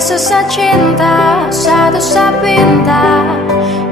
Sesak cinta, satu sapinta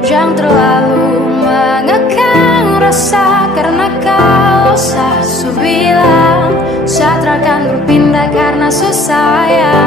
Jangan terlalu mengekang rasa Karena kau sah subilang. Satra akan berpindah karena susah ya.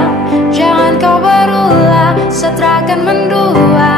Jangan kau berulah, satra akan mendua.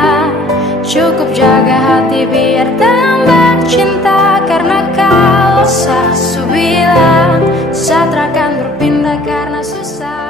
Cukup jaga hati biar tambah cinta Karena kau sah subilang. Satra akan berpindah karena susah.